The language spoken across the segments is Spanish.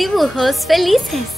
Dibujos felices.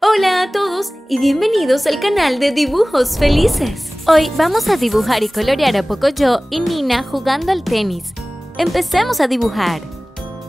Hola a todos y bienvenidos al canal de Dibujos Felices. Hoy vamos a dibujar y colorear a Pocoyo y Nina jugando al tenis. Empecemos a dibujar.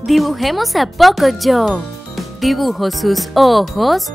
Dibujemos a Pocoyo. Dibujo sus ojos,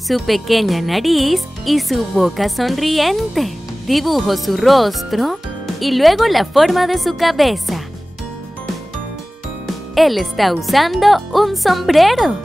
su pequeña nariz y su boca sonriente. Dibujo su rostro y luego la forma de su cabeza. Él está usando un sombrero.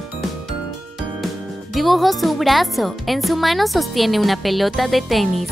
Dibujo su brazo. En su mano sostiene una pelota de tenis.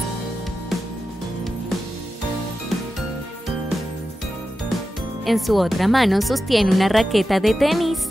En su otra mano sostiene una raqueta de tenis.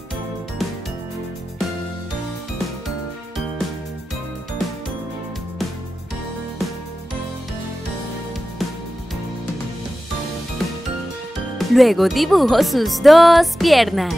Luego dibujo sus dos piernas.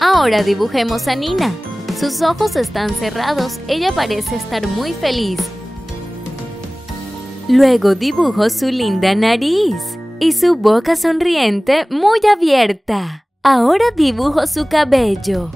Ahora dibujemos a Nina. Sus ojos están cerrados, ella parece estar muy feliz. Luego dibujo su linda nariz y su boca sonriente muy abierta. Ahora dibujo su cabello.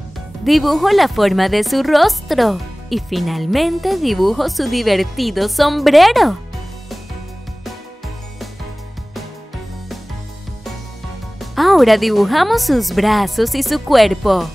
Dibujo la forma de su rostro. Y finalmente dibujo su divertido sombrero. Ahora dibujamos sus brazos y su cuerpo.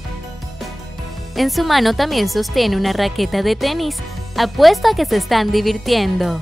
En su mano también sostiene una raqueta de tenis. Apuesto a que se están divirtiendo.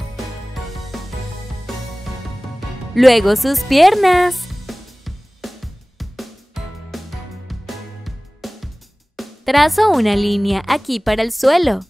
Luego sus piernas. Trazo una línea aquí para el suelo.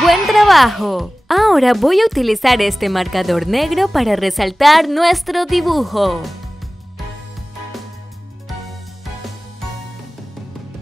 ¡Buen trabajo! Ahora voy a utilizar este marcador negro para resaltar nuestro dibujo.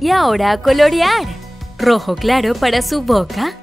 Y ahora a colorear. Rojo claro para su boca.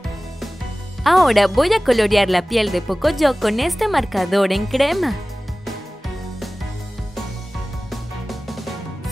Ahora voy a colorear la piel de Pocoyo con este marcador en crema.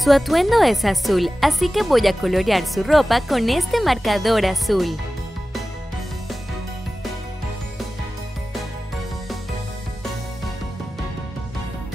Su atuendo es azul, así que voy a colorear su ropa con este marcador azul.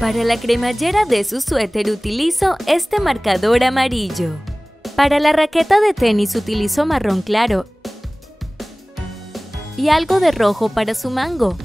Para la cremallera de su suéter utilizo este marcador amarillo. Para la raqueta de tenis utilizo marrón claro y algo de rojo para su mango.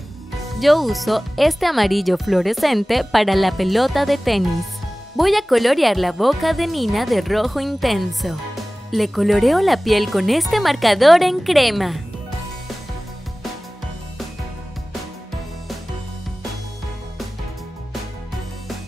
Yo uso este amarillo fluorescente para la pelota de tenis. Voy a colorear la boca de Nina de rojo intenso. Le coloreo la piel con este marcador en crema.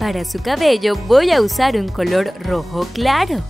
Para su cabello voy a usar un color rojo claro.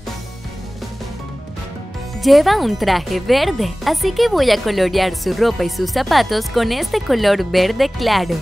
Lleva un traje verde, así que voy a colorear su ropa y sus zapatos con este color verde claro.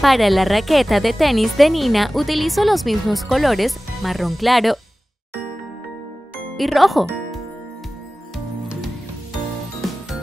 Para la raqueta de tenis de Nina utilizo los mismos colores marrón claro y rojo.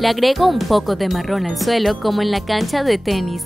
Le agrego un poco de marrón al suelo como en la cancha de tenis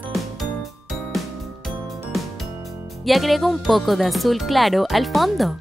y agrego un poco de azul claro al fondo.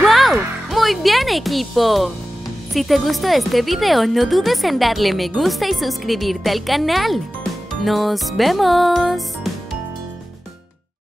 ¡Wow! ¡Muy bien equipo! Si te gustó este video no dudes en darle me gusta y suscribirte al canal. ¡Nos vemos!